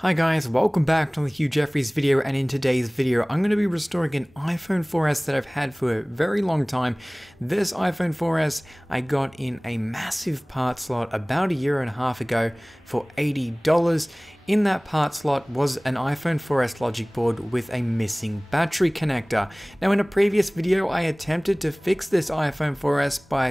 Hi guys, welcome back to the Hugh Jeffreys video and in today's video I'm going to be restoring an iPhone 4S that I've had for a very long time. This iPhone 4S I got in a massive part slot about a year and a half ago for $80. In that part slot was an iPhone 4S logic board with a missing battery connector. Now in a previous video I attempted to fix this iPhone 4S by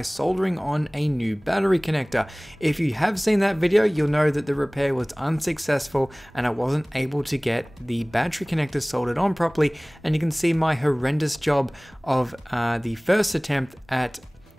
soldering on a new battery connector. If you have seen that video you'll know that the repair was unsuccessful and I wasn't able to get the battery connector soldered on properly and you can see my horrendous job of uh, the first attempt at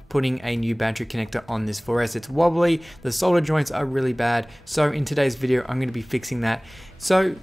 putting a new battery connector on this 4S. It's wobbly, the solder joints are really bad, so in today's video I'm going to be fixing that. So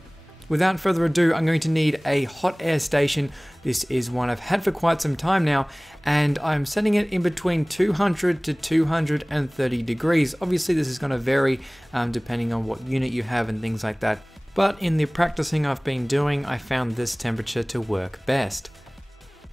without further ado, I'm going to need a hot air station. This is one I've had for quite some time now, and I'm setting it in between 200 to 230 degrees. Obviously this is going to vary um, depending on what unit you have and things like that. But in the practicing I've been doing, I found this temperature to work best.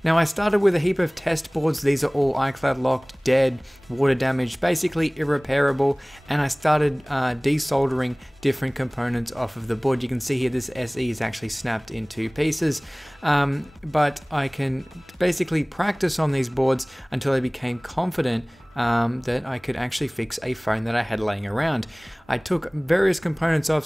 Now I started with a heap of test boards, these are all iCloud locked, dead, water damaged, basically irreparable, and I started uh, desoldering different components off of the board. You can see here this SE is actually snapped in two pieces, um, but I can basically practice on these boards until I became confident um, that I could actually fix a phone that I had laying around. I took various components off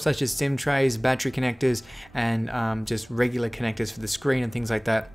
such as SIM trays, battery connectors, and um, just regular connectors for the screen and things like that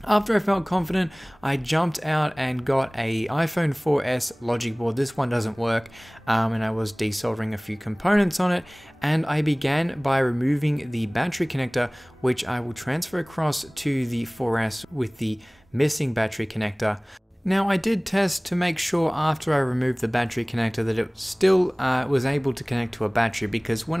after I felt confident, I jumped out and got a iPhone 4S logic board. This one doesn't work, um, and I was desoldering a few components on it. And I began by removing the battery connector, which I will transfer across to the 4S with the missing battery connector. Now I did test to make sure after I removed the battery connector that it still uh, was able to connect to a battery because when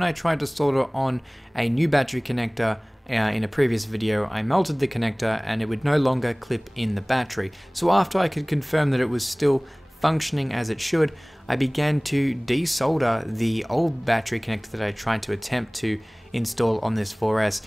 I tried to solder on a new battery connector uh, in a previous video, I melted the connector and it would no longer clip in the battery. So after I could confirm that it was still functioning as it should, I began to desolder the old battery connector that I tried to attempt to install on this 4S.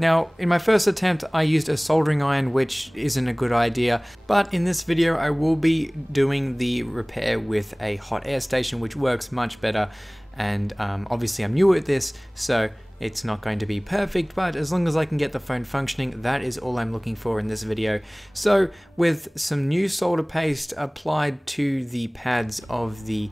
Now, in my first attempt, I used a soldering iron, which isn't a good idea, but in this video, I will be doing the repair with a hot air station, which works much better, and um, obviously I'm new at this, so it's not going to be perfect, but as long as I can get the phone functioning, that is all I'm looking for in this video. So with some new solder paste applied to the pads of the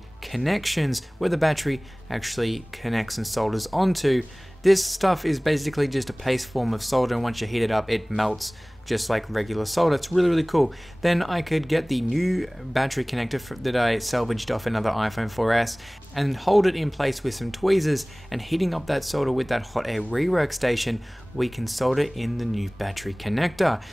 connections where the battery actually connects and solders onto, this stuff is basically just a paste form of solder and once you heat it up, it melts just like regular solder. It's really, really cool. Then I could get the new battery connector that I salvaged off another iPhone 4S and hold it in place with some tweezers and heating up that solder with that hot air rework station, we can solder in the new battery connector.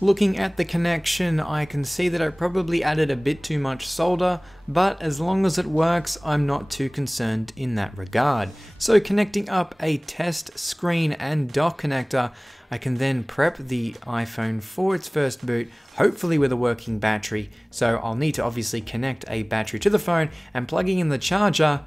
Looking at the connection, I can see that I probably added a bit too much solder, but as long as it works, I'm not too concerned in that regard. So connecting up a test screen and dock connector, I can then prep the iPhone for its first boot, hopefully with a working battery. So I'll need to obviously connect a battery to the phone and plugging in the charger,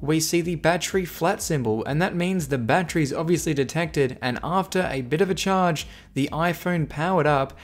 we see the battery flat symbol and that means the battery is obviously detected and after a bit of a charge, the iPhone powered up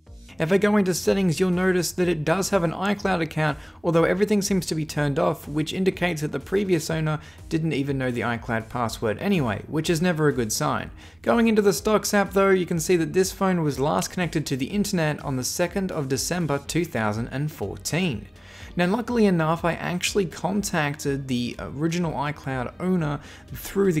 if I go into settings, you'll notice that it does have an iCloud account, although everything seems to be turned off, which indicates that the previous owner didn't even know the iCloud password anyway, which is never a good sign. Going into the stocks app though, you can see that this phone was last connected to the internet on the 2nd of December 2014. Now, luckily enough, I actually contacted the original iCloud owner through the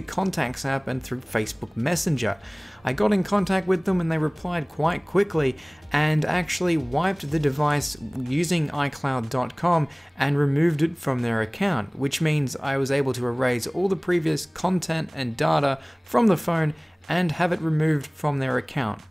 Contacts app and through Facebook Messenger. I got in contact with them and they replied quite quickly and actually wiped the device using iCloud.com and removed it from their account, which means I was able to erase all the previous content and data from the phone and have it removed from their account.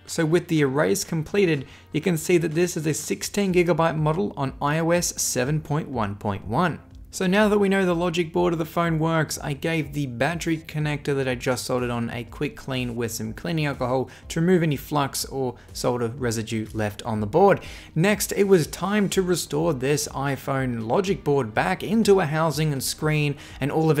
So with the erase completed, you can see that this is a 16GB model on iOS 7.1.1. So now that we know the logic board of the phone works, I gave the battery connector that I just soldered on a quick clean with some cleaning alcohol to remove any flux or solder residue left on the board. Next, it was time to restore this iPhone logic board back into a housing and screen and all of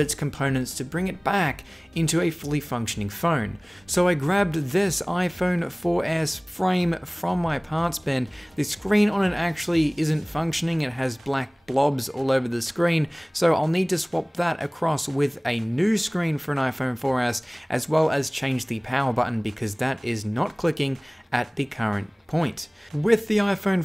its components to bring it back into a fully functioning phone. So I grabbed this iPhone 4S frame from my parts bin. The screen on it actually isn't functioning, it has black blobs all over the screen so I'll need to swap that across with a new screen for an iPhone 4S, as well as change the power button because that is not clicking at the current point. With the iPhone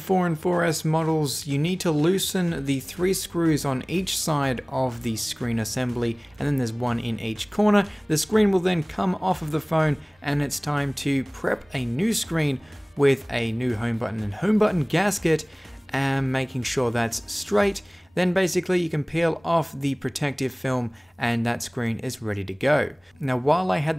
4 and 4S models, you need to loosen the three screws on each side of the screen assembly, and then there's one in each corner. The screen will then come off of the phone, and it's time to prep a new screen with a new home button and home button gasket, and making sure that's straight then basically you can peel off the protective film and that screen is ready to go. Now while I had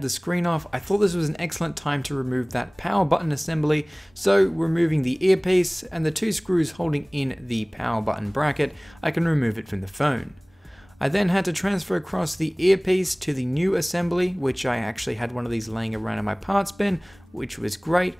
the screen off, I thought this was an excellent time to remove that power button assembly, so removing the earpiece and the two screws holding in the power button bracket, I can remove it from the phone. I then had to transfer across the earpiece to the new assembly, which I actually had one of these laying around in my parts bin, which was great.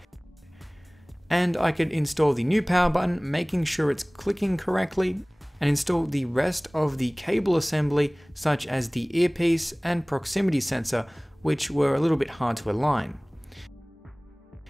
And I could install the new power button, making sure it's clicking correctly, and install the rest of the cable assembly such as the earpiece and proximity sensor which were a little bit hard to align.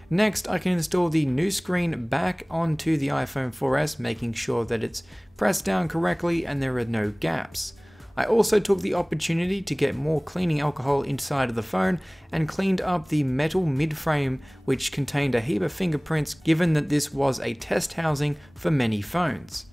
Next, I can install the new screen back onto the iPhone 4S, making sure that it's pressed down correctly and there are no gaps. I also took the opportunity to get more cleaning alcohol inside of the phone and cleaned up the metal mid-frame which contained a heap of fingerprints given that this was a test housing for many phones.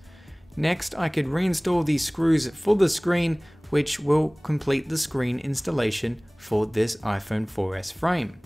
Next, I could reinstall the screws for the screen, which will complete the screen installation for this iPhone 4S frame.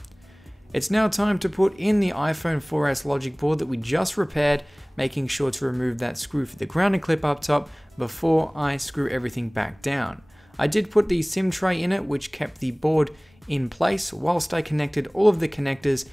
It's now time to put in the iPhone 4S logic board that we just repaired, making sure to remove that screw for the grounding clip up top before I screw everything back down. I did put the SIM tray in it, which kept the board in place whilst I connected all of the connectors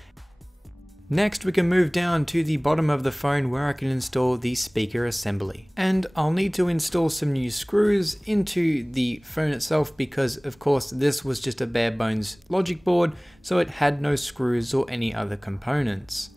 Next, we can move down to the bottom of the phone where I can install the speaker assembly. And I'll need to install some new screws into the phone itself because of course this was just a bare bones logic board, so it had no screws or any other components.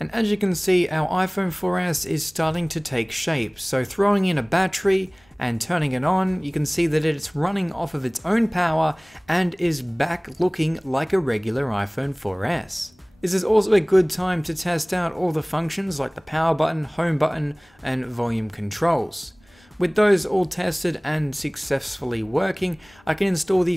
And as you can see, our iPhone 4S is starting to take shape, so throwing in a battery and turning it on, you can see that it's running off of its own power and is back looking like a regular iPhone 4S. This is also a good time to test out all the functions like the power button, home button, and volume controls. With those all tested and successfully working, I can install the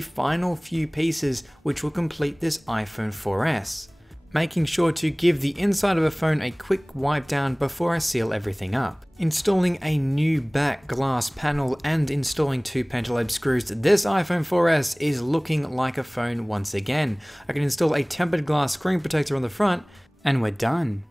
final few pieces which will complete this iPhone 4S making sure to give the inside of a phone a quick wipe down before I seal everything up. Installing a new back glass panel and installing two pentalobe screws, this iPhone 4S is looking like a phone once again. I can install a tempered glass screen protector on the front, and we're done.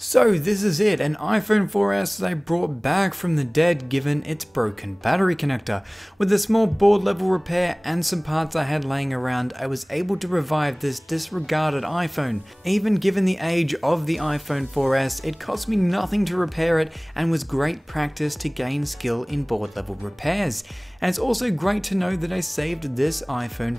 So this is it, an iPhone 4S that I brought back from the dead given its broken battery connector. With a small board level repair and some parts I had laying around, I was able to revive this disregarded iPhone. Even given the age of the iPhone 4S, it cost me nothing to repair it and was great practice to gain skill in board level repairs. And it's also great to know that I saved this iPhone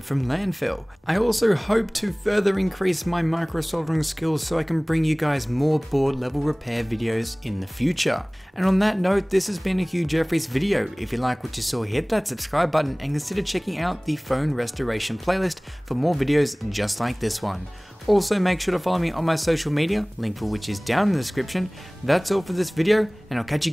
from landfill. I also hope to further increase my micro soldering skills so I can bring you guys more board level repair videos in the future. And on that note, this has been a Hugh Jeffreys video. If you like what you saw, hit that subscribe button and consider checking out the phone restoration playlist for more videos just like this one. Also make sure to follow me on my social media, link for which is down in the description. That's all for this video, and I'll catch you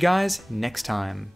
guys next time.